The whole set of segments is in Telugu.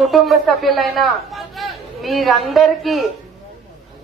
కుటుంబ సభ్యులైన మీరందరికీ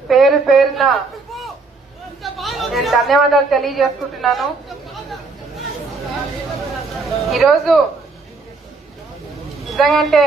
పేరు పేరున నేను ధన్యవాదాలు తెలియజేసుకుంటున్నాను. ఈరోజు నిజంగంటే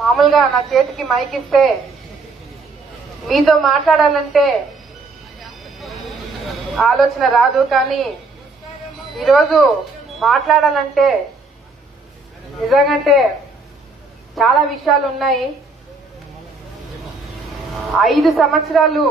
మామూలుగా నా చేతికి మైక్ ఇస్తే మీతో మాట్లాడాలంటే ఆలోచన రాదు కానీ ఈరోజు మాట్లాడాలంటే నిజంగంటే చాలా విషయాలు ఉన్నాయి ఐదు సంవత్సరాలు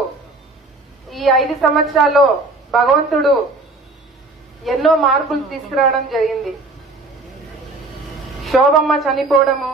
ఈ ఐదు సంవత్సరాల్లో భగవంతుడు ఎన్నో మార్పులు తీసుకురావడం జరిగింది. శోభమ్మ చనిపోవడము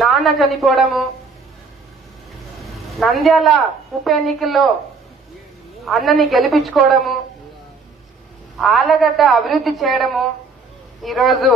నాన్న చనిపోవడము నంద్యాల ఉప ఎన్నికల్లో అన్నని గెలిపించుకోవడము ఆలగడ్డ అభివృద్ధి చేయడము ఈరోజు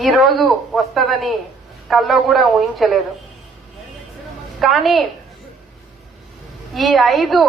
ఈ రోజు వస్తుందని కల్లో కూడా ఊహించలేదు. కానీ ఈ ఐదు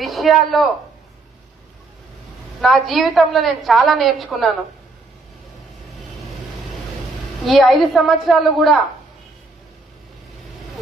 విషయాల్లో నా జీవితంలో నేను చాలా నేర్చుకున్నాను. ఈ ఐదు సంవత్సరాలు కూడా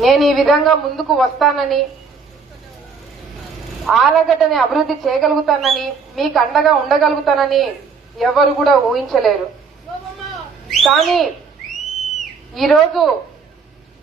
నేను ఈ విధంగా ముందుకు వస్తానని ఆలగడ్డని అభివృద్ధి చేయగలుగుతానని మీకు అండగా ఉండగలుగుతానని ఎవరు కూడా ఊహించలేరు. కానీ ఈరోజు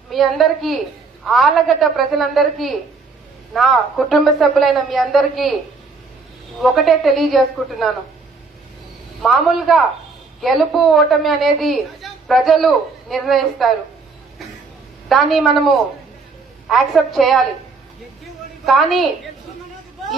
మీ అందరికీ ఆలగడ్డ ప్రజలందరికీ నా కుటుంబ సభ్యులైన మీ అందరికీ ఒకటే తెలియజేసుకుంటున్నాను. మామూలుగా గెలుపు ఓటమి అనేది ప్రజలు నిర్ణయిస్తారు. దాన్ని మనము యాక్సెప్ట్ చేయాలి. కానీ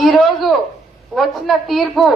ఈరోజు వచ్చిన తీర్పు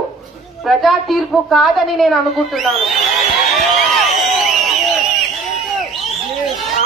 ప్రజా తీర్పు కాదని నేను అనుకుంటున్నాను.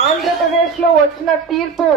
ఆంధ్రప్రదేశ్లో వచ్చిన తీర్పు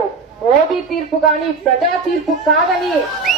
మోదీ తీర్పు కానీ ప్రజా తీర్పు కాదని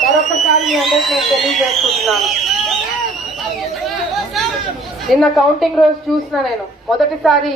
మరొకసారి మీ అందరికీ నేను తెలియజేసుకుంటున్నాను నిన్న కౌంటింగ్ రోజు చూసిన నేను. మొదటిసారి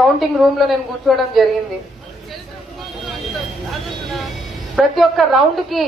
కౌంటింగ్ రూమ్లో నేను కూర్చోవడం జరిగింది. ప్రతి ఒక్క రౌండ్కి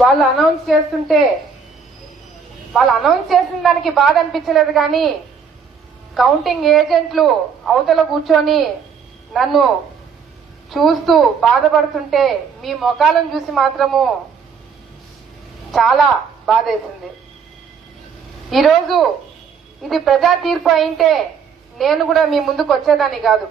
వాళ్ళు అనౌన్స్ చేస్తుంటే వాళ్ళు అనౌన్స్ చేసిన దానికి బాధ అనిపించలేదు కానీ కౌంటింగ్ ఏజెంట్లు అవతల కూర్చొని నన్ను చూస్తూ బాధపడుతుంటే మీ ముఖాలను చూసి మాత్రము చాలా బాధేసింది. ఈరోజు ఇది ప్రజా తీర్పు అయింటే నేను కూడా మీ ముందుకు వచ్చేదాన్ని కాదు.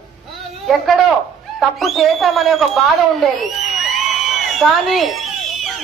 ఎక్కడో తప్పు చేశామనే ఒక బాధ ఉండేది. కానీ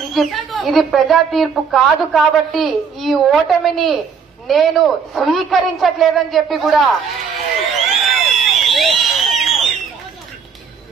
ఇది ఇది ప్రజా తీర్పు కాదు కాబట్టి ఈ ఓటమిని నేను స్వీకరించట్లేదని చెప్పి కూడా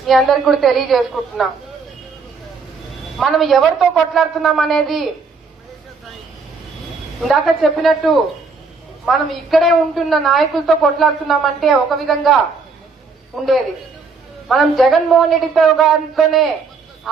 మీ అందరికి కూడా తెలియజేసుకుంటున్నా. మనం ఎవరితో కొట్లాడుతున్నాం అనేది ఇందాక చెప్పినట్టు మనం ఇక్కడే ఉంటున్న నాయకులతో కొట్లాడుతున్నామంటే ఒక విధంగా ఉండేది. మనం జగన్మోహన్ రెడ్డితో గారితోనే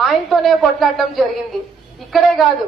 ఆయనతోనే కొట్లాడడం జరిగింది. ఇక్కడే కాదు.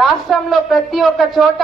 రాష్ట్రంలో ప్రతి ఒక్క చోట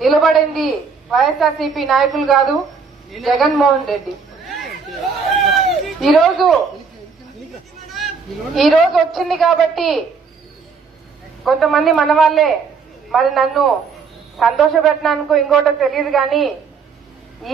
నిలబడింది వైఎస్ఆర్సీపీ నాయకులు కాదు జగన్మోహన్ రెడ్డి. ఈరోజు ఈరోజు వచ్చింది కాబట్టి కొంతమంది మన వాళ్ళే మరి నన్ను సంతోషపెట్టినందుకు ఇంకోటో తెలియదు కానీ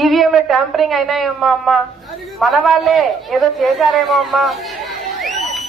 ఈవీఎంలు ట్యాంపరింగ్ అయినాయేమో అమ్మా. మన వాళ్ళే ఏదో చేశారేమో అమ్మా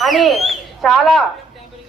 అని చాలా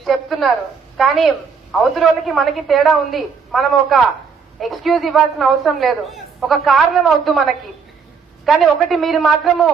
చెప్తున్నారు. కానీ అవతల మనకి తేడా ఉంది. మనం ఒక ఎక్స్క్యూజ్ ఇవ్వాల్సిన అవసరం లేదు. ఒక కారణం అవుద్దు మనకి. కానీ ఒకటి మీరు మాత్రము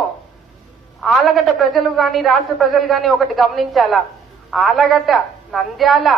ఆలగడ్డ ప్రజలు గాని రాష్ట్ర ప్రజలు గాని ఒకటి గమనించాలా? ఆలగడ్డ నంద్యాల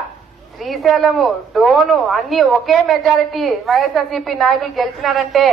శ్రీశైలము డోను అన్ని ఒకే మెజారిటీ వైఎస్ఆర్సీపీ నాయకులు గెలిచినారంటే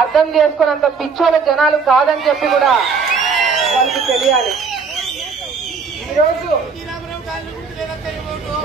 అర్థం చేసుకున్నంత పిచ్చోల జనాలు కాదని చెప్పి కూడా వాళ్ళకి తెలియాలి. ఈరోజు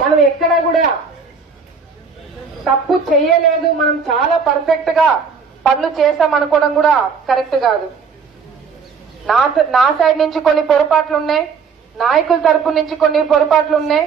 మనం ఎక్కడ కూడా తప్పు చేయలేదు మనం చాలా పర్ఫెక్ట్గా పనులు చేసాం అనుకోవడం కూడా కరెక్ట్ కాదు. నా నా సైడ్ నుంచి కొన్ని పొరపాట్లు ఉన్నాయి నాయకుల తరపు నుంచి కొన్ని పొరపాట్లు ఉన్నాయి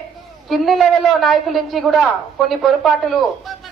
కింది లెవెల్లో నాయకుల నుంచి కూడా కొన్ని పొరపాట్లు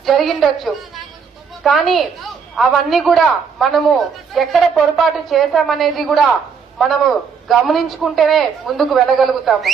జరిగిండొచ్చు. కానీ అవన్నీ కూడా మనము ఎక్కడ పొరపాటు చేశామనేది కూడా మనము గమనించుకుంటేనే ముందుకు వెళ్ళగలుగుతాము.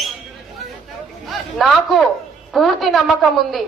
నాకు పూర్తి నమ్మకం ఉంది.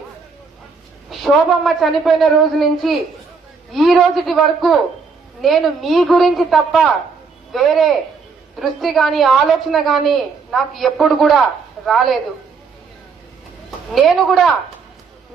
శోభమ్మ చనిపోయిన రోజు నుంచి ఈ రోజుటి వరకు నేను మీ గురించి తప్ప వేరే దృష్టి గాని ఆలోచన గాని నాకు ఎప్పుడు కూడా రాలేదు. నేను కూడా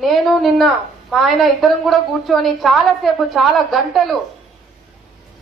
నేను నిన్న మా ఆయన ఇద్దరం కూడా కూర్చొని చాలాసేపు చాలా గంటలు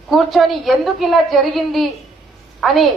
కూర్చొని ఎందుకు ఇలా జరిగింది అని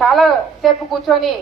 చాలా సేపు కూర్చొని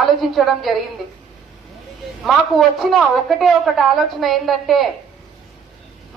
ఆలోచించడం జరిగింది. మాకు వచ్చిన ఒకటే ఒకటి ఆలోచన ఏంటంటే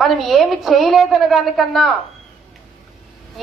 మనం ఏమి చేయలేదన్న దానికన్నా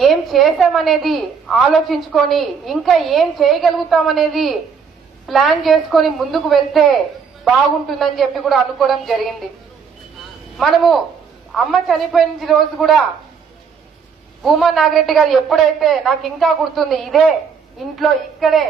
ఏం చేశామనేది ఆలోచించుకొని ఇంకా ఏం చేయగలుగుతామనేది ప్లాన్ చేసుకొని ముందుకు వెళ్తే బాగుంటుందని చెప్పి కూడా అనుకోవడం జరిగింది. మనము అమ్మ చనిపోయిన రోజు కూడా భూమా నాగిరెడ్డి గారు ఎప్పుడైతే నాకు ఇంకా గుర్తుంది ఇదే ఇంట్లో ఇక్కడే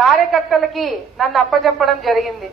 కార్యకర్తలకి నన్ను అప్పచెప్పడం జరిగింది.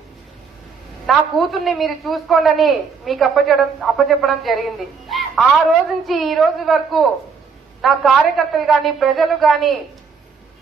నా కూతుర్ని మీరు చూసుకోండి మీకు అప్పచెప్పడం అప్పచెప్పడం జరిగింది. ఆ రోజు నుంచి ఈ రోజు వరకు నా కార్యకర్తలు గాని ప్రజలు గాని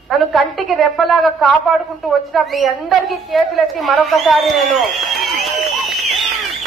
నన్ను కంటికి రెప్పలాగా కాపాడుకుంటూ వచ్చిన మీ అందరికీ చేతులెత్తి మరొకసారి నేను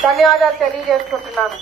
ధన్యవాదాలు తెలియజేసుకుంటున్నాను.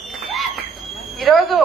ఈరోజు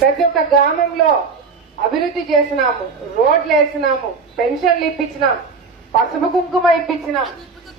ప్రతి ఒక్క గ్రామంలో అభివృద్ధి చేసినాము. రోడ్లు వేసినాము పెన్షన్లు ఇప్పించినాం. పసుపు కుంకుమ ఇప్పించినాం.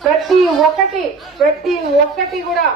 ప్రతి ఒక్కటి ప్రతి ఒక్కటి కూడా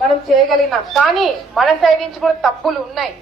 మనం చేయగలిగినాం. కానీ మన సైడ్ నుంచి కూడా తప్పులు ఉన్నాయి.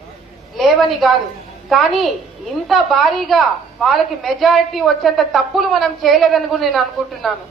లేవని కాదు. కానీ ఇంత భారీగా వాళ్ళకి మెజారిటీ వచ్చేంత తప్పులు మనం చేయలేదని కూడా నేను అనుకుంటున్నాను.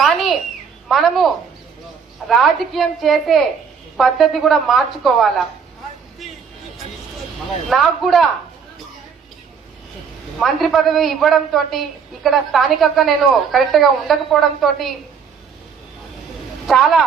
కానీ మనము రాజకీయం చేసే పద్ధతి కూడా మార్చుకోవాలా? నాకు కూడా మంత్రి పదవి ఇవ్వడంతో ఇక్కడ స్థానికంగా నేను కరెక్ట్గా ఉండకపోవడంతో చాలా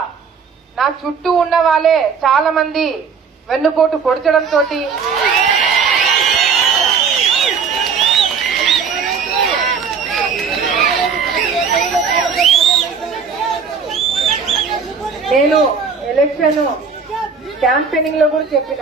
నా చుట్టూ ఉన్న వాళ్ళే చాలా మంది వెన్నుపోటు పొడిచడం నేను ఎలక్షన్ క్యాంపెయినింగ్లో కూడా చెప్పిన.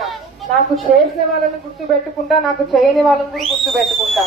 నాకు చేసిన వాళ్ళని గుర్తు పెట్టుకుంటా నాకు చేయని వాళ్ళని కూడా గుర్తు పెట్టుకుంటా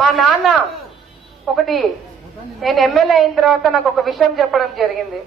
మా నాన్న ఒకటి నేను ఎమ్మెల్యే అయిన తర్వాత నాకు ఒక విషయం చెప్పడం జరిగింది.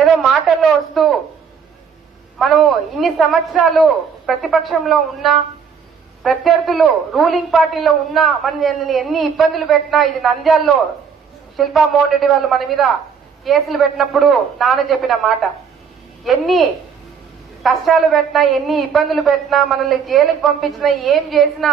ఏదో మాటల్లో వస్తూ మనము ఇన్ని సంవత్సరాలు ప్రతిపక్షంలో ఉన్నా ప్రత్యర్థులు రూలింగ్ పార్టీలో ఉన్నా మనం ఎన్ని ఇబ్బందులు పెట్టినా ఇది నంద్యాల్లో శిల్పా మోహన్ రెడ్డి వాళ్ళు మన మీద కేసులు పెట్టినప్పుడు నాన్న చెప్పిన మాట. ఎన్ని కష్టాలు పెట్టినా ఎన్ని ఇబ్బందులు పెట్టినా మనల్ని జైలుకి పంపించినా ఏం చేసినా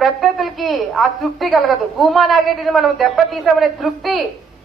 ప్రత్యర్థులకి ఆ తృప్తి కలగదు. భూమా నాగిరెడ్డిని మనం దెబ్బతీసామనే తృప్తి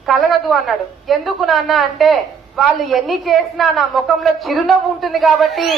కలగదు అన్నాడు. ఎందుకు నాన్న అంటే వాళ్ళు ఎన్ని చేసినా నా ముఖంలో చిరునవ్వు ఉంటుంది కాబట్టి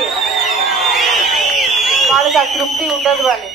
వాళ్ళకి ఆ తృప్తి ఉండదు అని.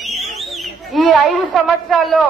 ఈ ఐదు సంవత్సరాల్లో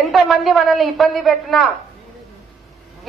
ఎంతమంది మనల్ని ఇబ్బంది పెట్టినా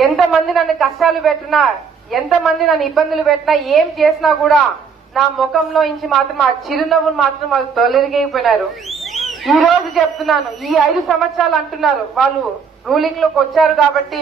ఎంతమంది నన్ను కష్టాలు పెట్టినా ఎంతమంది నన్ను ఇబ్బందులు పెట్టినా ఏం చేసినా కూడా నా ముఖంలో నుంచి మాత్రం ఆ చిరునవ్వులు మాత్రం వాళ్ళు తొలగిపోయినారు. ఈ రోజు చెప్తున్నాను ఈ ఐదు సంవత్సరాలు అంటున్నారు వాళ్ళు రూలింగ్లోకి వచ్చారు కాబట్టి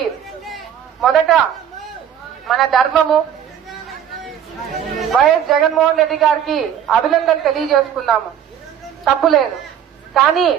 మొదట మన ధర్మము వైఎస్ జగన్మోహన్ రెడ్డి గారికి అభినందనలు తెలియజేసుకున్నాము తప్పులేదు కానీ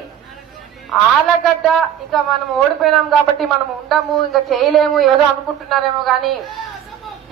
ఆలగడ్డ ఇంకా మనం ఓడిపోయినాం కాబట్టి మనం ఉండము ఇంకా చేయలేము ఏదో అనుకుంటున్నారేమో కానీ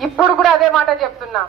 ఇప్పుడు కూడా అదే మాట చెప్తున్నా.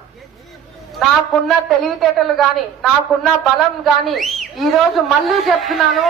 నాకున్న తెలివితేటలు గాని నాకున్న బలం గాని ఈ రోజు మళ్ళీ చెప్తున్నాను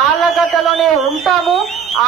ఆలగడ్డలోనే ఉంటాము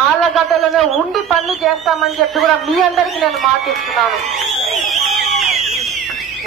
ఆలగడ్డలోనే ఉండి పనులు చేస్తామని చెప్పి కూడా మీ అందరికి నేను మాటిస్తున్నాను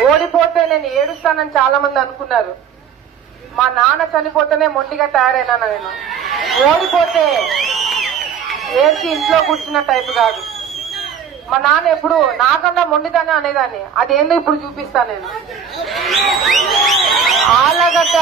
ఓడిపోతే నేను ఏడుస్తానని చాలా మంది అనుకున్నారు. మా నాన్న చనిపోతేనే మొండిగా తయారైనా నేను. ఓడిపోతే ఏడ్చి ఇంట్లో కూర్చున్న టైప్ కాదు. మా నాన్న ఎప్పుడు నాకన్నా మొండిదానే అనేదాన్ని. అదేందో ఇప్పుడు చూపిస్తా నేను. ఆలగడ్డ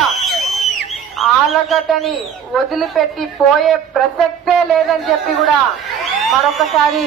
ఆలగడ్డని వదిలిపెట్టి పోయే ప్రసక్తే లేదని చెప్పి కూడా మరొకసారి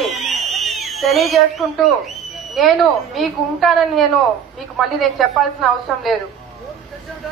తెలియజేసుకుంటూ నేను మీకు ఉంటానని నేను మీకు మళ్ళీ నేను చెప్పాల్సిన అవసరం లేదు.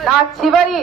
నా చివరి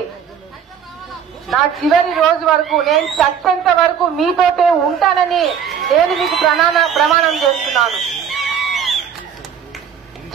నా చివరి రోజు వరకు నేను చచ్చేంత వరకు మీతోటే ఉంటానని నేను మీకు ప్రణాన ప్రమాణం చేస్తున్నాను.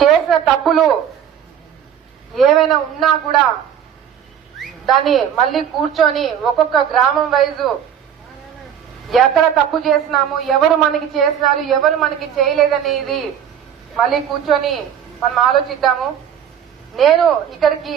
చేసిన తప్పులు ఏమైనా ఉన్నా కూడా దాన్ని మళ్ళీ కూర్చొని ఒక్కొక్క గ్రామం వైజు ఎక్కడ తప్పు చేసినాము ఎవరు మనకి చేసినారు ఎవరు మనకి చేయలేదనేది మళ్ళీ కూర్చొని మనం ఆలోచిద్దాము. నేను ఇక్కడికి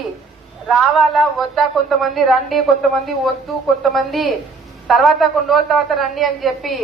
రావాలా వద్దా కొంతమంది రండి కొంతమంది వద్దు కొంతమంది తర్వాత కొన్ని రోజుల తర్వాత రండి అని చెప్పి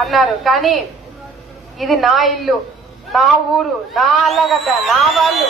అన్నారు. కానీ ఇది నా ఇల్లు నా ఊరు నా అల్లగడ్డ నా వాళ్ళు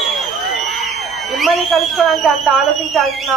మిమ్మల్ని కలుసుకోవడానికి అంత ఆలోచించాల్సిన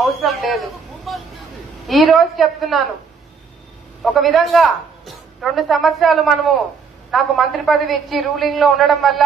అవసరం లేదు. ఈ రోజు చెప్తున్నాను. ఒక విధంగా రెండు సంవత్సరాలు మనము నాకు మంత్రి పదవి ఇచ్చి రూలింగ్లో ఉండడం వల్ల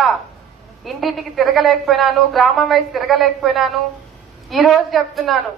ఇంటింటికి తిరగలేకపోయినాను గ్రామం వైపు తిరగలేకపోయినాను. ఈ రోజు చెప్తున్నాను.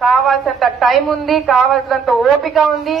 కావాల్సినంత టైం ఉంది కావాల్సినంత ఓపిక ఉంది.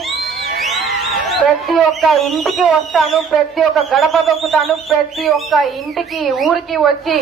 ప్రతి ఒక్క ఇంటికి వస్తాను ప్రతి ఒక్క గడప దొక్కుతాను ప్రతి ఒక్క ఇంటికి ఊరికి వచ్చి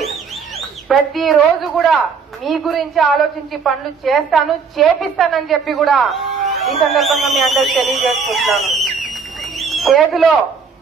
ప్రతి రోజు కూడా మీ గురించి ఆలోచించి పనులు చేస్తాను చేపిస్తానని చెప్పి కూడా ఈ సందర్భంగా మీ అందరికి తెలియజేసుకుంటున్నాను. చేతిలో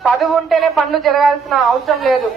పదవి ఉంటేనే పనులు జరగాల్సిన అవసరం లేదు.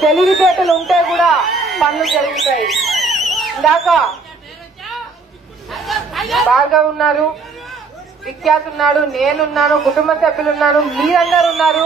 తెలివితేటలు ఉంటే కూడా పనులు జరుగుతాయి. ఇందాక బాగా ఉన్నారు విఖ్యాత్ ఉన్నాడు నేనున్నాను కుటుంబ సభ్యులు ఉన్నారు మీరందరూ ఉన్నారు.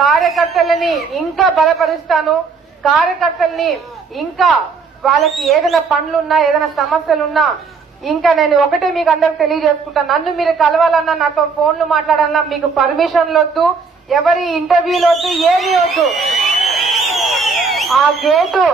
కార్యకర్తలని ఇంకా బలపరుస్తాను. కార్యకర్తల్ని ఇంకా వాళ్ళకి ఏదైనా పనులున్నా ఏదైనా సమస్యలున్నా ఇంకా నేను ఒకటే మీకు అందరికి తెలియజేసుకుంటాను నన్ను మీరు కలవాలన్నా నాతో ఫోన్లు మాట్లాడాలన్నా మీకు పర్మిషన్లు వద్దు ఎవరి ఇంటర్వ్యూలు వద్దు ఏమీ వద్దు. ఆ గేటు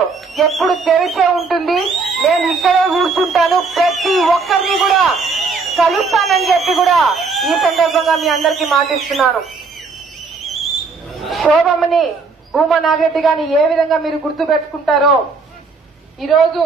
ఎప్పుడు తెరిచే ఉంటుంది. నేను ఇక్కడే కూర్చుంటాను. ప్రతి ఒక్కరిని కూడా కలుస్తానని చెప్పి కూడా ఈ సందర్భంగా మీ అందరికీ మాటిస్తున్నాను. శోభమ్మని భూమా నాగరెడ్డి గారిని ఏ విధంగా మీరు గుర్తు పెట్టుకుంటారో ఈరోజు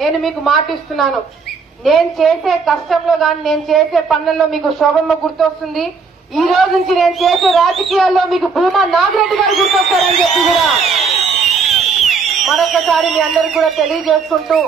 నేను మీకు మాటిస్తున్నాను. నేను చేసే కష్టంలో గాని నేను చేసే పనుల్లో మీకు శోభమ్మ గుర్తొస్తుంది. ఈ రోజు నుంచి నేను చేసే రాజకీయాల్లో మీకు భూమా నాగిరెడ్డి గారు గుర్తొస్తారని చెప్పి కూడా మరొకసారి మీ అందరికి కూడా తెలియజేసుకుంటూ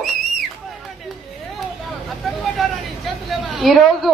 ఈరోజు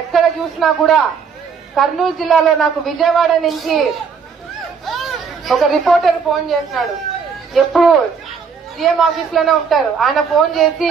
ఎక్కడ చూసినా కూడా కర్నూలు జిల్లాలో నాకు విజయవాడ నుంచి ఒక రిపోర్టర్ ఫోన్ చేసినాడు ఎప్పుడు సీఎం ఆఫీస్లోనే ఉంటారు. ఆయన ఫోన్ చేసి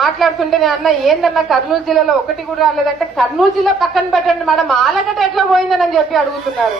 మాట్లాడుతుంటే నేను అన్న ఏందన్నా కర్నూలు జిల్లాలో ఒకటి కూడా రాలేదంటే కర్నూలు జిల్లా పక్కన పెట్టండి మేడం. ఆలగడ్డ ఎట్లా పోయిందని చెప్పి అడుగుతున్నారు.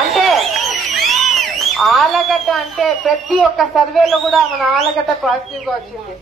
అంటే ఆలగడ్డ అంటే ప్రతి ఒక్క సర్వేలో కూడా మన ఆలగడ్డ పాజిటివ్గా వచ్చింది.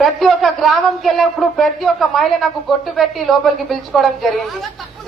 ప్రతి ఒక్క గ్రామంకి వెళ్ళినప్పుడు ప్రతి ఒక్క మహిళ నాకు గొట్టు పెట్టి లోపలికి పిలుచుకోవడం జరిగింది.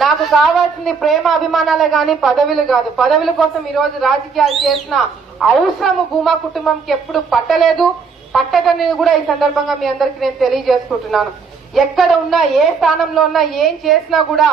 నాకు కావాల్సింది ప్రేమ అభిమానాలే గాని పదవులు కాదు. పదవుల కోసం ఈ రోజు రాజకీయాలు చేసిన అవసరం భూమా కుటుంబంకి ఎప్పుడు పట్టలేదు. పట్టదని కూడా ఈ సందర్భంగా మీ అందరికి నేను తెలియజేసుకుంటున్నాను. ఎక్కడ ఉన్నా ఏ స్థానంలో ఉన్నా ఏం చేసినా కూడా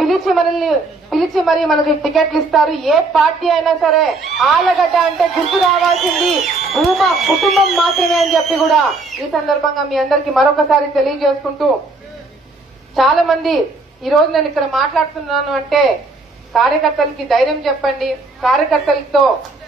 పిలిచి మనల్ని పిలిచి మరి మనకి టికెట్లు ఇస్తారు. ఏ పార్టీ అయినా సరే ఆలగడ్డ అంటే గుర్తు రావాల్సింది. భూమ కుటుంబం మాత్రమే అని చెప్పి కూడా ఈ సందర్భంగా మీ అందరికి మరొకసారి తెలియజేసుకుంటూ చాలా మంది ఈ రోజు నేను ఇక్కడ మాట్లాడుతున్నాను అంటే కార్యకర్తలకి ధైర్యం చెప్పండి. కార్యకర్తలతో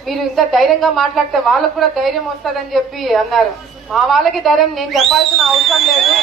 మీరు ఇంత ధైర్యంగా మాట్లాడితే వాళ్ళకు కూడా ధైర్యం వస్తుందని చెప్పి అన్నారు. మా వాళ్ళకి ధైర్యం నేను చెప్పాల్సిన అవసరం లేదు.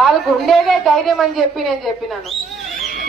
వాళ్ళకు ఉండేదే ధైర్యం అని చెప్పి నేను చెప్పినాను.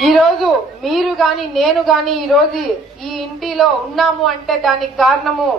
ఈ రోజు మీరు గాని నేను గాని ఈ రోజు ఈ ఇంటిలో ఉన్నాము అంటే దానికి కారణము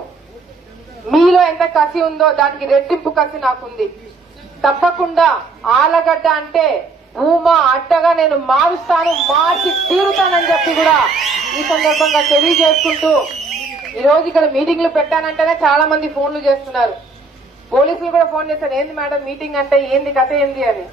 మీలో ఎంత కసి ఉందో దానికి రెట్టింపు కసి నాకుంది. తప్పకుండా ఆలగడ్డ అంటే భూమా అట్టగా నేను మారుస్తాను మార్చి తీరుతానని చెప్పి కూడా ఈ సందర్భంగా తెలియజేసుకుంటూ ఈ రోజు ఇక్కడ మీటింగ్లు పెట్టానంటేనే చాలా మంది ఫోన్లు చేస్తున్నారు. పోలీసులు కూడా ఫోన్ చేస్తారు ఏంది మేడం మీటింగ్ అంటే ఏంది కథ ఏంది అని.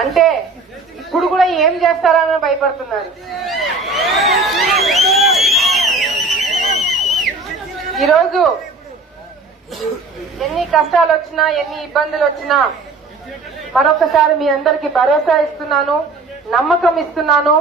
అంటే ఇప్పుడు కూడా ఏం చేస్తారని భయపడుతున్నారు. ఈరోజు ఎన్ని కష్టాలు వచ్చినా ఎన్ని ఇబ్బందులు వచ్చినా మరొకసారి మీ అందరికి భరోసా ఇస్తున్నాను నమ్మకం ఇస్తున్నాను.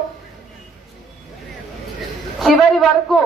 చివరి వరకు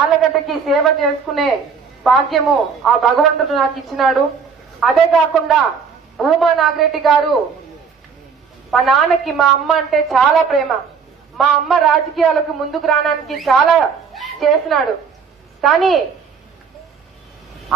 ఆలగడ్డకి సేవ చేసుకునే భాగ్యము ఆ భగవంతుడు నాకు ఇచ్చినాడు. అదే కాకుండా భూమా నాగిరెడ్డి గారు మా నాన్నకి మా అమ్మ అంటే చాలా ప్రేమ. మా అమ్మ రాజకీయాలకు ముందుకు రావడానికి చాలా చేసినాడు. కానీ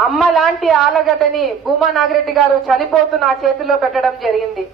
అమ్మ లాంటి ఆలగడ్డని భూమా నాగిరెడ్డి గారు చనిపోతూ నా చేతిలో పెట్టడం జరిగింది.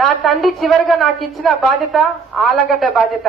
నా తండ్రి చివరిగా నాకు ఇచ్చిన బాధ్యత ఆలగడ్డ బాధ్యత.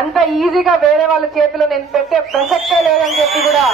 అంత ఈజీగా వేరే వాళ్ళ చేతిలో నేను పెట్టే ప్రసక్తే లేదని చెప్పి కూడా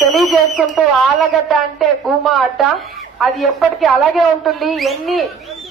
తెలియజేసుకుంటూ ఆలగడ్డ అంటే భూమా అడ్డ. అది ఎప్పటికీ అలాగే ఉంటుంది. ఎన్ని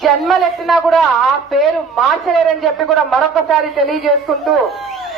జన్మలెత్తినా కూడా ఆ పేరు మార్చలేరని చెప్పి కూడా మరొకసారి తెలియజేసుకుంటూ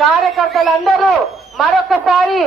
కార్యకర్తలందరూ మరొకసారి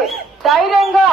ధైర్యంగా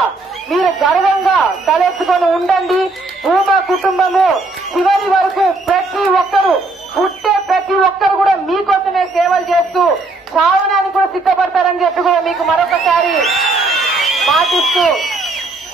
మీరు గర్వంగా తలెత్తుకొని ఉండండి. భూమా కుటుంబము చివరి వరకు ప్రతి ఒక్కరు పుట్టే ప్రతి ఒక్కరు కూడా మీకోసమే సేవలు చేస్తూ సావనానికి కూడా సిద్ధపడతారని చెప్పి కూడా మీకు మరొకసారి మాటిస్తూ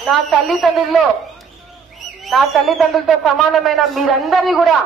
నా తల్లిదండ్రుల్లో నా తల్లిదండ్రులతో సమానమైన మీరందరినీ కూడా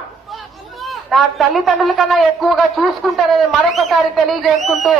నా తల్లిదండ్రుల కన్నా ఎక్కువగా చూసుకుంటారని మరొకసారి తెలియజేసుకుంటూ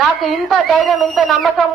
నాకు ఇంత ధైర్యం ఇంత నమ్మకం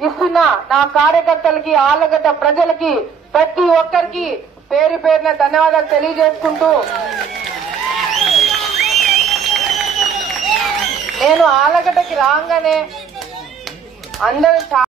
ఇస్తున్న నా కార్యకర్తలకి ఆలగడ్డ ప్రజలకి ప్రతి ఒక్కరికి పేరు పేరున ధన్యవాదాలు తెలియజేసుకుంటూ నేను ఆలగడ్డకి రాగానే అందరూ